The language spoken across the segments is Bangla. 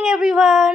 মর্নিং এভরিওয়ান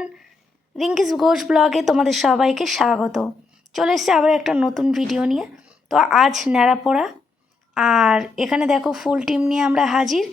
রিঙ্কিস ঘোষ ব্লগে তোমাদের সবাইকে স্বাগত। চলে এসেছে আবার একটা নতুন ভিডিও নিয়ে। তো আজ ন্যাড়াপোড়া। আর এখানে দেখো ফুল টিম নিয়ে আমরা হাজির।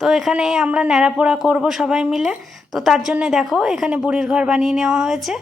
তো এখানে আমরা ন্যাড়াপোড়া করব সবাই মিলে। তো তার জন্য দেখো এখানে বুড়ির ঘর বানিয়ে নেওয়া হয়েছে।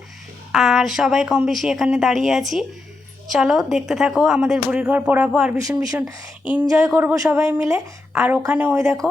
আর সবাই কম বেশি এখানে দাঁড়িয়ে আছি। চলো দেখতে থাকো, আমাদের বুড়ির ঘর পোড়াবো। আর ভীষণ ভীষণ এনজয় করব সবাই মিলে। আর ওখানে ওই দেখো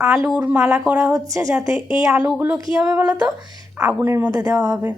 আলুর মালা করা হচ্ছে যাতে এই আলুগুলো কী হবে বলো তো আগুনের মধ্যে দেওয়া হবে।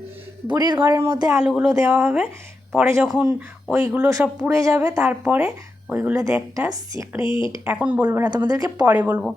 বুড়ির ঘরের মধ্যে আলুগুলো দেওয়া হবে। পরে যখন ওইগুলো সব পুড়ে যাবে, তারপরে ওইগুলোতে একটা সিক্রেট এখন বলব না, তোমাদেরকে পরে বলব।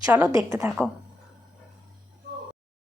চলো দেখতে থাকো।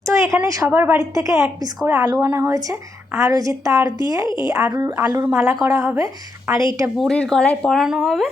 তো এখানে সবার বাড়ির থেকে এক পিস করে আলু আনা হয়েছে। আর ওই যে তার দিয়ে এই আলুর আলুর মালা করা হবে। আর এইটা বুড়ির গলায় পরানো হবে।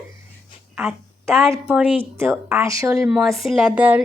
আর তারপরেই তো আসল মশলাদার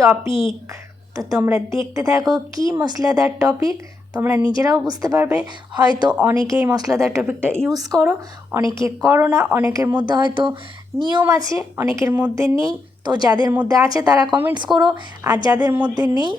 টপিক তো তোমরা দেখতে থাকো কি মশলাদার টপিক তোমরা নিজেরাও বুঝতে পারবে। হয়তো অনেকেই মশলাদার টপিকটা ইউজ করো, অনেকে করো না, অনেকের মধ্যে হয়তো নিয়ম আছে, অনেকের মধ্যে নেই। তো যাদের মধ্যে আছে তারা কমেন্টস করো, আর যাদের মধ্যে নেই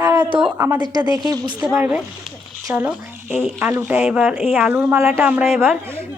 তারা তো আমাদেরটা দেখেই বুঝতে পারবে। চলো, এই আলুটা এবার, এই আলুর মালাটা আমরা এবার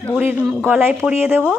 বুড়ির গলায় পরিয়ে দেবো।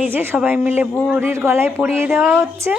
এই যে সবাই মিলে বুড়ির গলায় পরিয়ে দেওয়া হচ্ছে।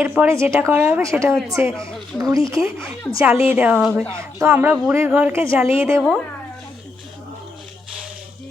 এরপরে যেটা করা হবে সেটা হচ্ছে বুড়িকে জ্বালিয়ে দেওয়া হবে। তো আমরা বুড়ির ঘরকে জ্বালিয়ে দেব।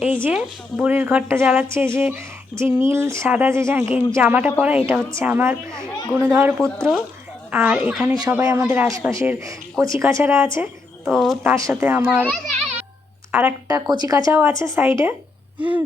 এই যে বুড়ির ঘরটা জ্বালাচ্ছে, এই যে যে নীল, সাদা যে জামাটা পরা, এটা হচ্ছে আমার গুণধর পুত্র। আর এখানে সবাই আমাদের আশপাশের কচি কাচারা আছে। তো তার সাথে আমার আর একটা কচি কাচাও আছে সাইডে।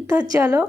তো চলো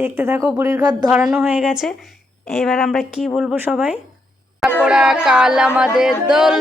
দেখতে থাকো বুড়ির ঘর ধরানো হয়ে গেছে। এবার আমরা কি বলব সবাই? পড়া কাল আমাদের দোল।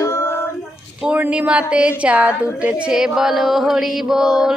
পূর্ণিমাতে চাঁদ উঠেছে বলো হরি বল।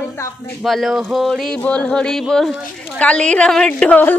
বলো হরি বল হরি বল। কালী রামের ঢোল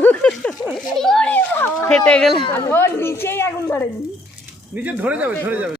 ফেটে গেল। নিচে ধরে যাবে ধরে যাবে।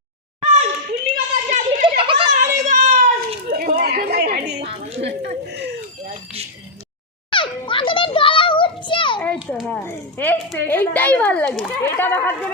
এইটাই ভালো লাগে। এটা দেখার জন্য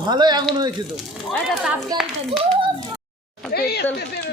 ভালো এখন হয়েছে তো।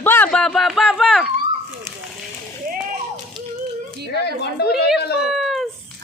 বা বা বা বা বা।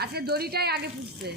আচ্ছা দড়িটাই আগে পুষছে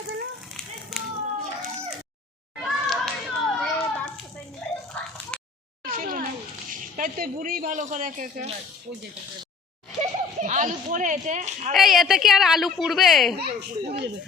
তাই তুই বুড়ি ভালো করে একে একে। আলু পরে এতে এই এতে কি আর আলু পুড়বে?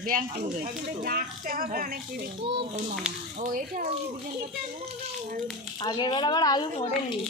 ব্যাং পুড়বে। ও এটা আগের বার আবার আলু পড়েনি।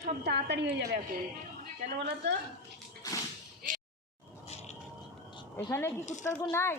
সব তাড়াতাড়ি হয়ে যাবে এখন। কেন বলো তো? এখানে কি কুত্তার নাই?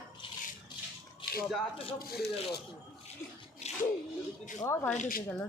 ও ঘরে ঢুকে গেল।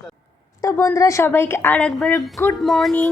তো বন্ধুরা, সবাইকে আর একবার গুড মর্নিং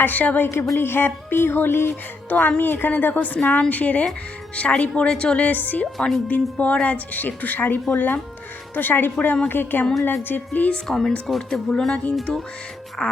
আর সবাইকে বলি হ্যাপি হোলি। তো আমি এখানে দেখো স্নান সেরে শাড়ি পরে চলে এসেছি। অনেক দিন পর আজ একটু শাড়ি পরলাম। তো শাড়ি পরে আমাকে কেমন লাগছে প্লিজ কমেন্টস করতে ভুলো না কিন্তু।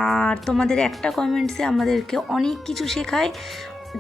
আর তোমাদের একটা কমেন্টসে আমাদেরকে অনেক কিছু শেখায়।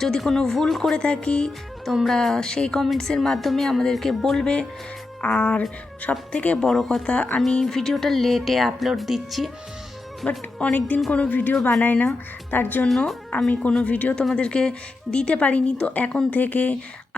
যদি কোনো ভুল করে থাকি, তোমরা সেই কমেন্টসের মাধ্যমে আমাদেরকে বলবে। আর সব থেকে বড় কথা, আমি ভিডিওটা লেটে আপলোড দিচ্ছি। বাট অনেক দিন কোনো ভিডিও বানায় না, তার জন্য আমি কোনো ভিডিও তোমাদেরকে দিতে পারিনি। তো এখন থেকে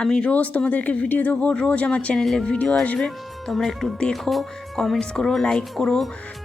আমি রোজ তোমাদেরকে ভিডিও দেবো, রোজ আমার চ্যানেলে ভিডিও আসবে। তোমরা একটু দেখো কমেন্টস করো লাইক করো।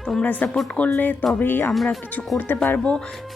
তোমরা সাপোর্ট করলে তবেই আমরা কিছু করতে পারব,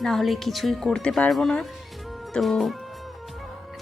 না হলে কিছুই করতে পারব না। তো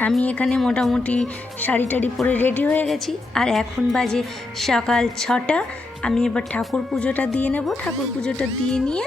আমি এখানে মোটামুটি শাড়ি টাড়ি পরে রেডি হয়ে গেছি। আর এখন বাজে সকাল ছটা। আমি এবার ঠাকুর পুজোটা দিয়ে নেব। ঠাকুর পুজোটা দিয়ে নিয়ে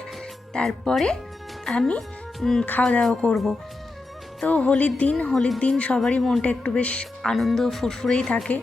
তারপরে আমি খাওয়া দাওয়া করব। তো হোলির দিন হোলির দিন সবারই মনটা একটু বেশ আনন্দ ফুরফুরেই থাকে।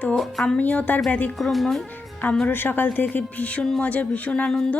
তো আমিও তার ব্যতিক্রম নই। আমারও সকাল থেকে ভীষণ মজা, ভীষণ আনন্দ।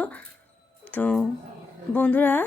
তো বন্ধুরা,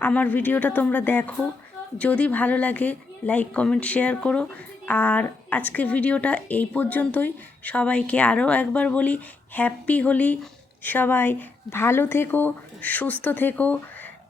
আমার ভিডিওটা তোমরা দেখো। যদি ভালো লাগে লাইক কমেন্ট শেয়ার করো। আর আজকে ভিডিওটা এই পর্যন্তই। সবাইকে আরও একবার বলি হ্যাপি হলি। সবাই ভালো থেকো, সুস্থ থেকো।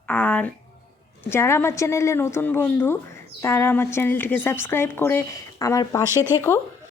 আর যারা আমার চ্যানেলে নতুন বন্ধু, তারা আমার চ্যানেলটিকে সাবস্ক্রাইব করে আমার পাশে থেকো।